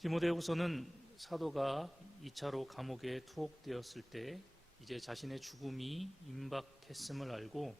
디모데후서는 사도가 2차로 감옥에 투옥되었을 때 이제 자신의 죽음이 임박했음을 알고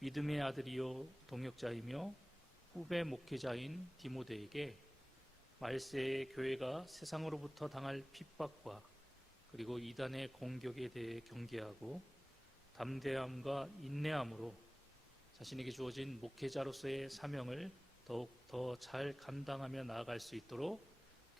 믿음의 아들이요 동역자이며 후배 목회자인 디모데에게 말세의 교회가 세상으로부터 당할 핍박과 그리고 이단의 공격에 대해 경계하고 담대함과 인내함으로 자신에게 주어진 목회자로서의 사명을 더욱 더 잘 감당하며 나아갈 수 있도록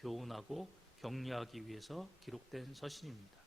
교훈하고 격려하기 위해서 기록된 서신입니다.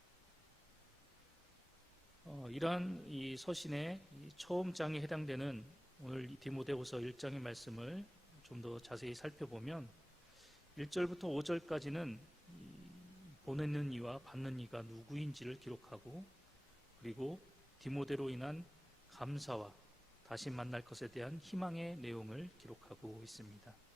어, 이러한 이 서신의 이 처음 장에 해당되는 오늘 이 디모데후서 1장의 말씀을 좀 더 자세히 살펴보면 1절부터 5절까지는 보내는 이와 받는 이가 누구인지를 기록하고 그리고 디모데로 인한 감사와 다시 만날 것에 대한 희망의 내용을 기록하고 있습니다.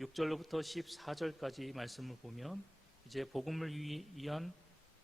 6절로부터 14절까지 말씀을 보면 이제 복음을 위- 위한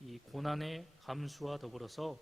이 고난의 감수와 더불어서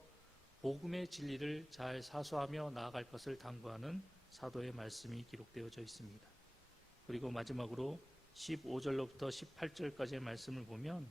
복음의 진리를 잘 사수하며 나아갈 것을 당부하는 사도의 말씀이 기록되어져 있습니다. 그리고 마지막으로 15절로부터 18절까지의 말씀을 보면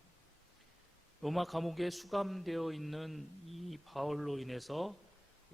로마 감옥에 수감되어 있는 이 바울로 인해서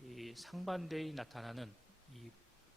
이 상반되이 나타나는 이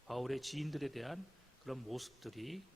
바울의 지인들에 대한 그런 모습들이 이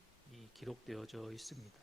기록되어져 있습니다.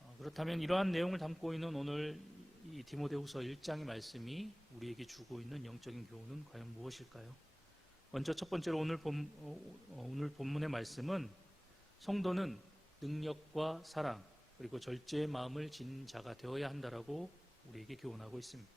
어, 그렇다면 이러한 내용을 담고 있는 오늘 이 디모데후서 1장의 말씀이 우리에게 주고 있는 영적인 교훈은 과연 무엇일까요? 먼저 첫 번째로 오늘 본 어, 오늘 본문의 말씀은 성도는 능력과 사랑 그리고 절제의 마음을 지닌 자가 되어야 한다라고 우리에게 교훈하고 있습니다.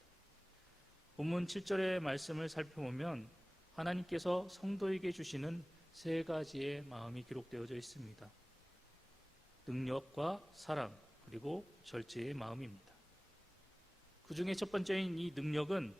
본문 7절의 말씀을 살펴보면 하나님께서 성도에게 주시는 세 가지의 마음이 기록되어져 있습니다. 능력과 사랑 그리고 절제의 마음입니다. 그 중에 첫 번째인 이 능력은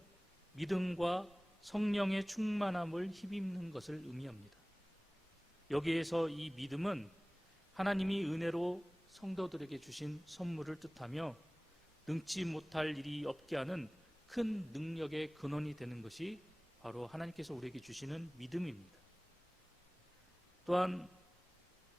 믿음과 성령의 충만함을 힘입는 것을 의미합니다. 여기에서 이 믿음은 하나님이 은혜로 성도들에게 주신 선물을 뜻하며 능치 못할 일이 없게 하는 큰 능력의 근원이 되는 것이 바로 하나님께서 우리에게 주시는 믿음입니다. 또한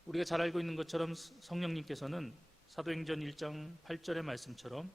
우리가 잘 알고 있는 것처럼 성령님께서는 사도행전 1장 8절의 말씀처럼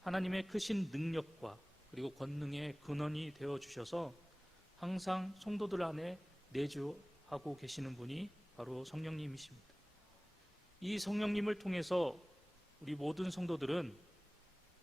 하나님의 크신 능력과 그리고 권능의 근원이 되어 주셔서 항상 성도들 안에 내주하고 계시는 분이 바로 성령님이십니다. 이 성령님을 통해서 우리 모든 성도들은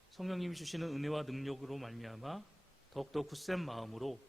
성령님이 주시는 은혜와 능력으로 말미암아 더욱더 굳센 마음으로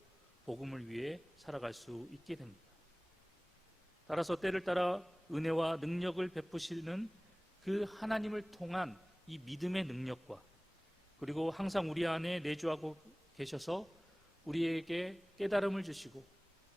복음을 위해 살아갈 수 있게 됩니다. 따라서 때를 따라 은혜와 능력을 베푸시는 그 하나님을 통한 이 믿음의 능력과 그리고 항상 우리 안에 내주하고 계셔서 우리에게 깨달음을 주시고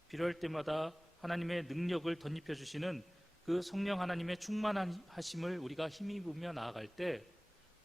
필요할 때마다 하나님의 능력을 덧입혀 주시는 그 성령 하나님의 충만하심을 우리가 힘입으며 나아갈 때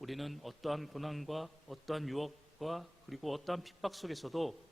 우리는 어떠한 고난과 어떠한 유혹과 그리고 어떠한 핍박 속에서도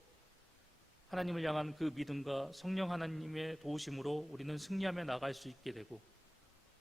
하나님을 향한 그 믿음과 성령 하나님의 도우심으로 우리는 승리하며 나갈 수 있게 되고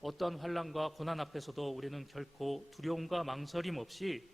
어떠한 환란과 고난 앞에서도 우리는 결코 두려움과 망설임 없이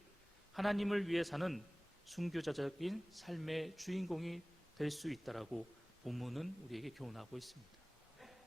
하나님을 위해 사는 순교자적인 삶의 주인공이 될 수 있다라고 본문은 우리에게 교훈하고 있습니다.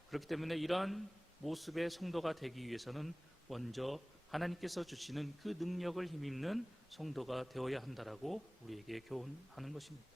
그렇기 때문에 이러한 모습의 성도가 되기 위해서는 먼저 하나님께서 주시는 그 능력을 힘입는 성도가 되어야 한다라고 우리에게 교훈하는 것입니다.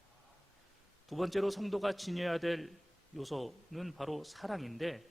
두 번째로 성도가 지녀야 될 요소는 바로 사랑인데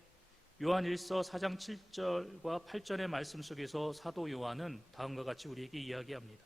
요한 1서 4장 7절과 8절의 말씀 속에서 사도 요한은 다음과 같이 우리에게 이야기합니다.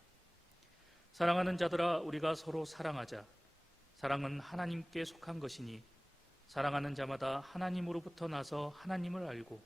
사랑하는 자들아 우리가 서로 사랑하자. 사랑은 하나님께 속한 것이니 사랑하는 자마다 하나님으로부터 나서 하나님을 알고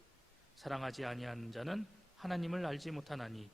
사랑하지 아니하는 자는 하나님을 알지 못하나니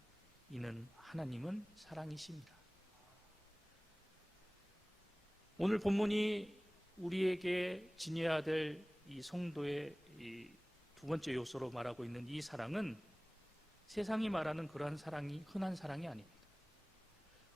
이는 하나님은 사랑이십니다. 오늘 본문이 우리에게 지녀야 될 이 성도의 이 두 번째 요소로 말하고 있는 이 사랑은 세상이 말하는 그러한 사랑이 흔한 사랑이 아닙니다.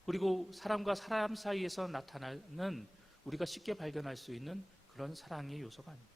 그리고 사람과 사람 사이에서 나타나는 우리가 쉽게 발견할 수 있는 그런 사랑의 요소가 아닙니다.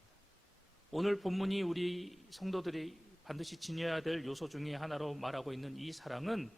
오늘 본문이 우리 성도들이 반드시 지녀야 될 요소 중에 하나로 말하고 있는 이 사랑은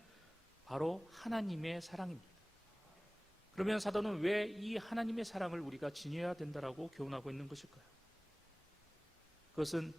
바로 하나님의 사랑입니다. 그러면 사도는 왜 이 하나님의 사랑을 우리가 지녀야 된다라고 교훈하고 있는 것일까요? 그것은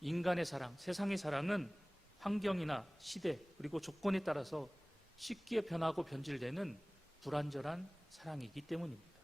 인간의 사랑, 세상의 사랑은 환경이나 시대 그리고 조건에 따라서 쉽게 변하고 변질되는 불완전한 사랑이기 때문입니다.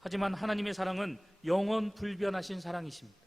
하지만 하나님의 사랑은 영원 불변하신 사랑이십니다.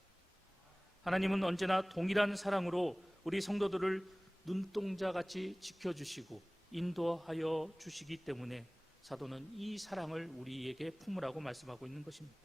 하나님은 언제나 동일한 사랑으로 우리 성도들을 눈동자 같이 지켜주시고 인도하여 주시기 때문에 사도는 이 사랑을 우리에게 품으라고 말씀하고 있는 것입니다.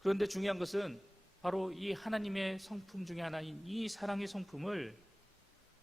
그런데 중요한 것은 바로 이 하나님의 성품 중에 하나인 이 사랑의 성품을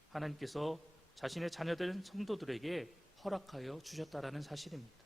하나님께서 자신의 자녀된 성도들에게 허락하여 주셨다라는 사실입니다.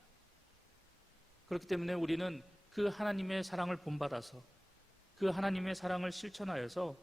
그렇기 때문에 우리는 그 하나님의 사랑을 본받아서 그 하나님의 사랑을 실천하여서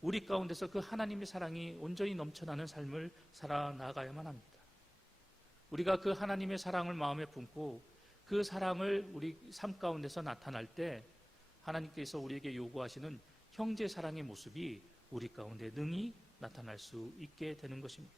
우리 가운데서 그 하나님의 사랑이 온전히 넘쳐나는 삶을 살아나가야만 합니다. 우리가 그 하나님의 사랑을 마음에 품고 그 사랑을 우리 삶 가운데서 나타날 때 하나님께서 우리에게 요구하시는 형제 사랑의 모습이 우리 가운데 능히 나타날 수 있게 되는 것입니다.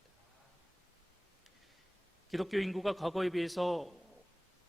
기독교 인구가 과거에 비해서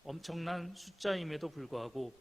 엄청난 숫자임에도 불구하고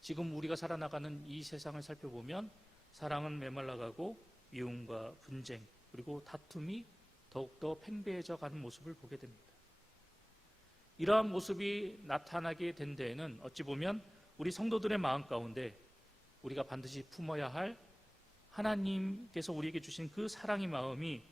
지금 우리가 살아나가는 이 세상을 살펴보면 사랑은 메말라가고 미움과 분쟁 그리고 다툼이 더욱더 팽배해져 가는 모습을 보게 됩니다. 이러한 모습이 나타나게 된 데에는 어찌 보면 우리 성도들의 마음 가운데 우리가 반드시 품어야 할 하나님께서 우리에게 주신 그 사랑의 마음이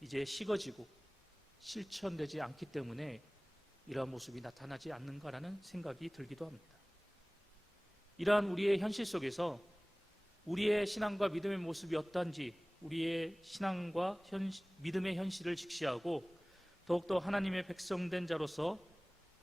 이제 식어지고 실천되지 않기 때문에 이러한 모습이 나타나지 않는가라는 생각이 들기도 합니다. 이러한 우리의 현실 속에서 우리의 신앙과 믿음의 모습이 어떤지 우리의 신앙과 현, 믿음의 현실을 직시하고 더욱더 하나님의 백성된 자로서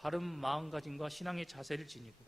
바른 마음가짐과 신앙의 자세를 지니고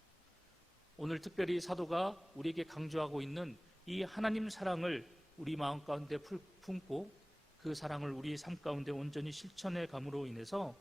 오늘 특별히 사도가 우리에게 강조하고 있는 이 하나님 사랑을 우리 마음 가운데 품고 그 사랑을 우리 삶 가운데 온전히 실천해 감으로 인해서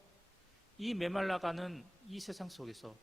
이 메말라가는 이 세상 속에서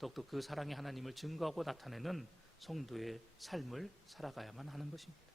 더욱더 그 사랑의 하나님을 증거하고 나타내는 성도의 삶을 살아가야만 하는 것입니다.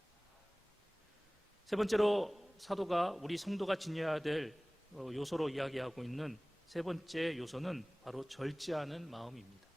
세 번째로 사도가 우리 성도가 지녀야 될 어, 요소로 이야기하고 있는 세 번째 요소는 바로 절제하는 마음입니다.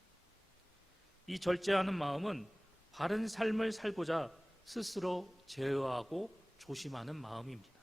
이 절제하는 마음은 바른 삶을 살고자 스스로 제어하고 조심하는 마음입니다.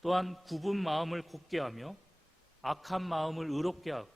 또한 굽은 마음을 굳게 하며 악한 마음을 의롭게 하고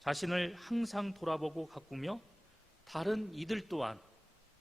자신을 항상 돌아보고 가꾸며 다른 이들 또한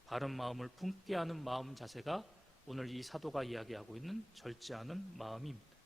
바른 마음을 품게 하는 마음 자세가 오늘 이 사도가 이야기하고 있는 절제하는 마음입니다.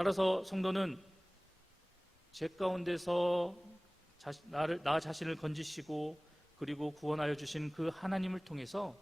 따라서 성도는 제 가운데서 나를, 나 자신을 건지시고 그리고 구원하여 주신 그 하나님을 통해서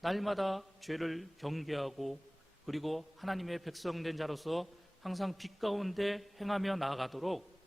날마다 죄를 경계하고 그리고 하나님의 백성된 자로서 항상 빛 가운데 행하며 나아가도록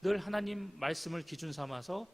늘 하나님 말씀을 기준 삼아서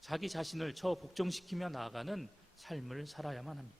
자기 자신을 저 복종시키며 나아가는 삶을 살아야만 합니다.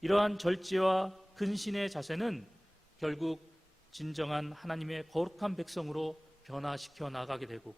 이러한 절제와 근신의 자세는 결국 진정한 하나님의 거룩한 백성으로 변화시켜 나가게 되고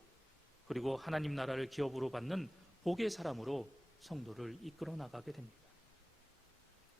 그리고 하나님 나라를 기업으로 받는 복의 사람으로 성도를 이끌어 나가게 됩니다.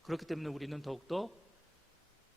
그렇기 때문에 우리는 더욱더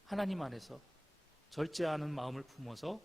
하나님 안에서 절제하는 마음을 품어서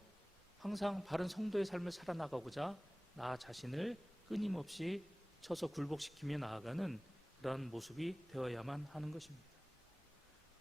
항상 바른 성도의 삶을 살아나가고자 나 자신을 끊임없이 쳐서 굴복시키며 나아가는 그러한 모습이 되어야만 하는 것입니다.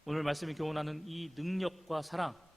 오늘 말씀이 교훈하는 이 능력과 사랑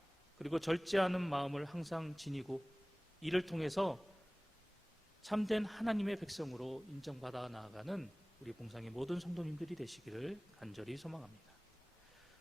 그리고 절제하는 마음을 항상 지니고 이를 통해서 참된 하나님의 백성으로 인정받아 나아가는 우리 봉상의 모든 성도님들이 되시기를 간절히 소망합니다.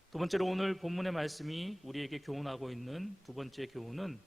두 번째로 오늘 본문의 말씀이 우리에게 교훈하고 있는 두 번째 교훈은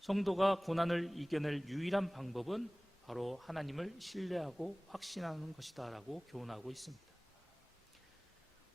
성도가 고난을 이겨낼 유일한 방법은 바로 하나님을 신뢰하고 확신하는 것이다라고 교훈하고 있습니다.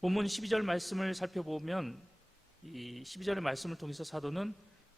본문 12절 말씀을 살펴보면 이 12절의 말씀을 통해서 사도는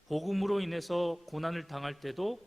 복음으로 인해서 고난을 당할 때도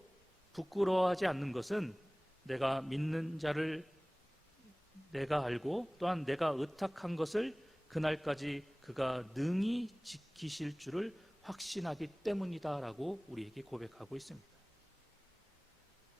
부끄러워하지 않는 것은 내가 믿는 자를 내가 알고 또한 내가 의탁한 것을 그날까지 그가 능히 지키실 줄을 확신하기 때문이다라고 우리에게 고백하고 있습니다.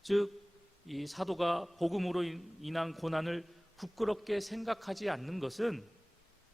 즉, 이 사도가 복음으로 인한 고난을 부끄럽게 생각하지 않는 것은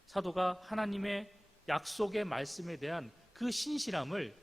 사도가 하나님의 약속의 말씀에 대한 그 신실함을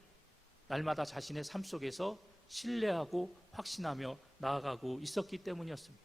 날마다 자신의 삶 속에서 신뢰하고 확신하며 나아가고 있었기 때문이었습니다.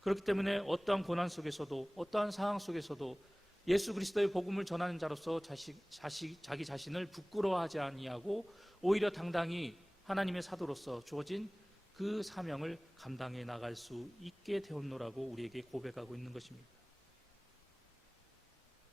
그렇기 때문에 어떠한 고난 속에서도 어떠한 상황 속에서도 예수 그리스도의 복음을 전하는 자로서 자식, 자식, 자기 자신을 부끄러워하지 아니하고 오히려 당당히 하나님의 사도로서 주어진 그 사명을 감당해 나갈 수 있게 되었노라고 우리에게 고백하고 있는 것입니다.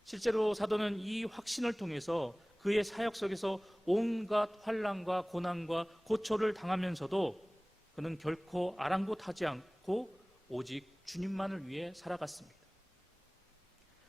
실제로 사도는 이 확신을 통해서 그의 사역 속에서 온갖 환란과 고난과 고초를 당하면서도 그는 결코 아랑곳하지 않고 오직 주님만을 위해 살아갔습니다.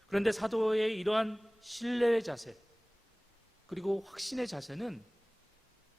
그런데 사도의 이러한 신뢰의 자세 그리고 확신의 자세는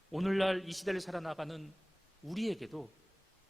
오늘날 이 시대를 살아나가는 우리에게도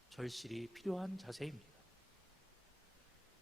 절실히 필요한 자세입니다.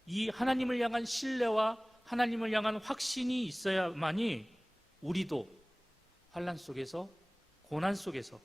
이 하나님을 향한 신뢰와 하나님을 향한 확신이 있어야만이 우리도 환란 속에서 고난 속에서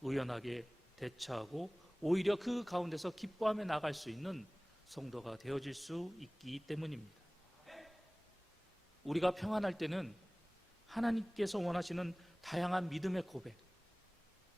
의연하게 대처하고 오히려 그 가운데서 기뻐하며 나갈 수 있는 성도가 되어질 수 있기 때문입니다. 우리가 평안할 때는 하나님께서 원하시는 다양한 믿음의 고백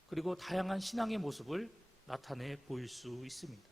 그리고 다양한 신앙의 모습을 나타내 보일 수 있습니다.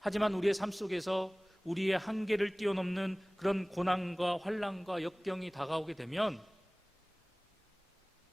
하지만 우리의 삶 속에서 우리의 한계를 뛰어넘는 그런 고난과 환란과 역경이 다가오게 되면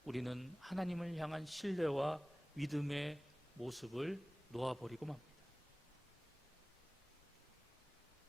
우리는 하나님을 향한 신뢰와 믿음의 모습을 놓아버리고 맙니다.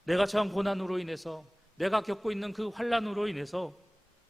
내가 처한 고난으로 인해서 내가 겪고 있는 그 환란으로 인해서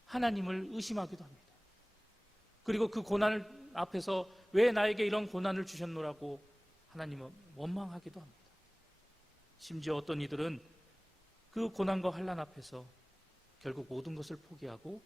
하나님을 의심하기도 합니다. 그리고 그 고난을 앞에서 왜 나에게 이런 고난을 주셨노라고 하나님은 원망하기도 합니다. 심지어 어떤 이들은 그 고난과 환란 앞에서 결국 모든 것을 포기하고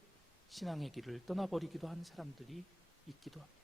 신앙의 길을 떠나버리기도 하는 사람들이 있기도 합니다.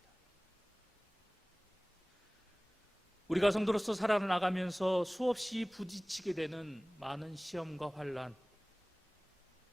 우리가 성도로서 살아나가면서 수없이 부딪히게 되는 많은 시험과 환란,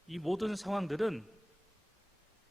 이 모든 상황들은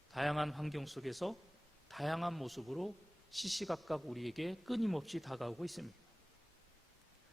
다양한 환경 속에서 다양한 모습으로 시시각각 우리에게 끊임없이 다가오고 있습니다.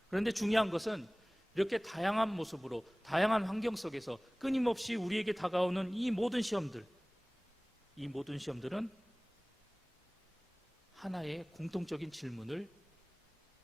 그런데 중요한 것은 이렇게 다양한 모습으로 다양한 환경 속에서 끊임없이 우리에게 다가오는 이 모든 시험들, 이 모든 시험들은 하나의 공통적인 질문을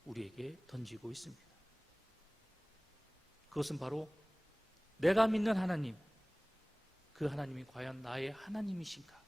우리에게 던지고 있습니다. 그것은 바로 내가 믿는 하나님, 그 하나님이 과연 나의 하나님이신가?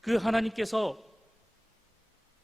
그 하나님께서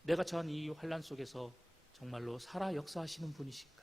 내가 처한 이 환란 속에서 정말로 살아 역사하시는 분이신가?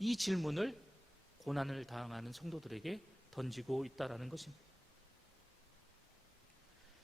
이 질문을 고난을 당하는 성도들에게 던지고 있다라는 것입니다.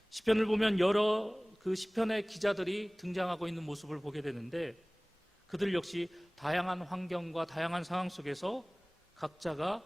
시편을 보면 여러 그 시편의 기자들이 등장하고 있는 모습을 보게 되는데 그들 역시 다양한 환경과 다양한 상황 속에서 각자가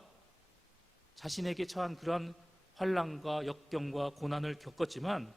자신에게 처한 그러한 환란과 역경과 고난을 겪었지만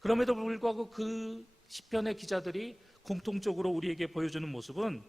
그럼에도 불구하고 그 시편의 기자들이 공통적으로 우리에게 보여주는 모습은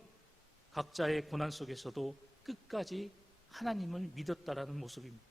각자의 고난 속에서도 끝까지 하나님을 믿었다라는 모습입니다.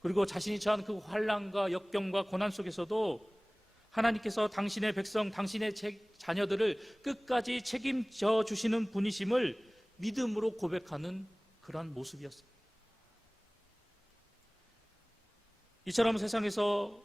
그리고 자신이 처한 그 환란과 역경과 고난 속에서도 하나님께서 당신의 백성, 당신의 자녀들을 끝까지 책임져 주시는 분이심을 믿음으로 고백하는 그러한 모습이었습니다. 이처럼 세상에서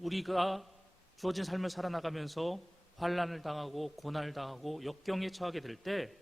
우리가 주어진 삶을 살아나가면서 환란을 당하고 고난을 당하고 역경에 처하게 될 때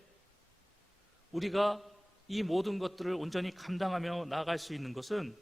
우리가 이 모든 것들을 온전히 감당하며 나아갈 수 있는 것은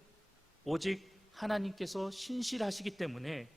오직 하나님께서 신실하시기 때문에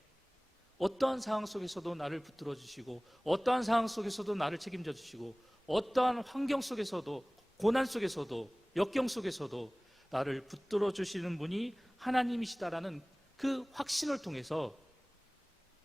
어떠한 상황 속에서도 나를 붙들어 주시고 어떠한 상황 속에서도 나를 책임져 주시고 어떠한 환경 속에서도 고난 속에서도 역경 속에서도 나를 붙들어 주시는 분이 하나님이시다라는 그 확신을 통해서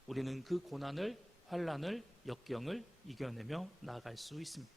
우리는 그 고난을 환란을 역경을 이겨내며 나아갈 수 있습니다.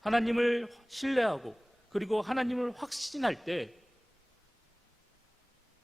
하나님을 신뢰하고 그리고 하나님을 확신할 때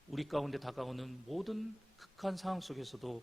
우리 가운데 다가오는 모든 극한 상황 속에서도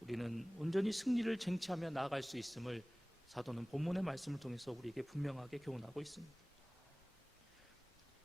우리는 온전히 승리를 쟁취하며 나아갈 수 있음을 사도는 본문의 말씀을 통해서 우리에게 분명하게 교훈하고 있습니다.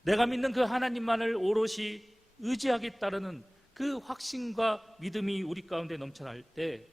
내가 믿는 그 하나님만을 오롯이 의지하겠다는 그 확신과 믿음이 우리 가운데 넘쳐날 때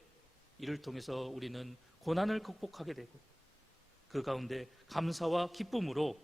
이를 통해서 우리는 고난을 극복하게 되고 그 가운데 감사와 기쁨으로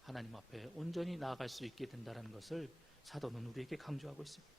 하나님 앞에 온전히 나아갈 수 있게 된다는 것을 사도는 우리에게 강조하고 있습니다.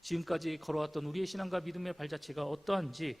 지금까지 걸어왔던 우리의 신앙과 믿음의 발자취가 어떠한지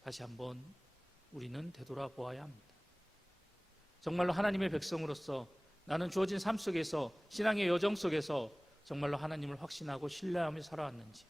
다시 한번 우리는 되돌아보아야 합니다. 정말로 하나님의 백성으로서 나는 주어진 삶 속에서 신앙의 여정 속에서 정말로 하나님을 확신하고 신뢰하며 살아왔는지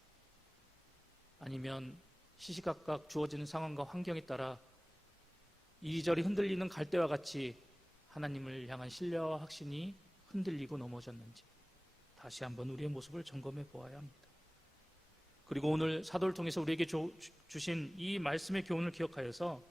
아니면 시시각각 주어지는 상황과 환경에 따라 이리저리 흔들리는 갈대와 같이 하나님을 향한 신뢰와 확신이 흔들리고 넘어졌는지 다시 한번 우리의 모습을 점검해 보아야 합니다. 그리고 오늘 사도를 통해서 우리에게 주, 주신 이 말씀의 교훈을 기억하여서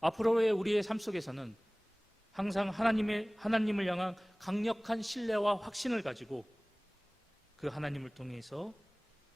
앞으로의 우리의 삶 속에서는 항상 하나님의 하나님을 향한 강력한 신뢰와 확신을 가지고 그 하나님을 통해서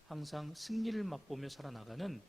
항상 승리를 맛보며 살아나가는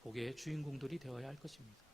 복의 주인공들이 되어야 할 것입니다.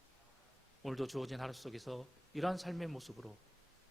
오늘도 주어진 하루 속에서 이러한 삶의 모습으로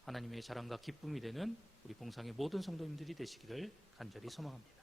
하나님의 자랑과 기쁨이 되는 우리 봉상의 모든 성도님들이 되시기를 간절히 소망합니다.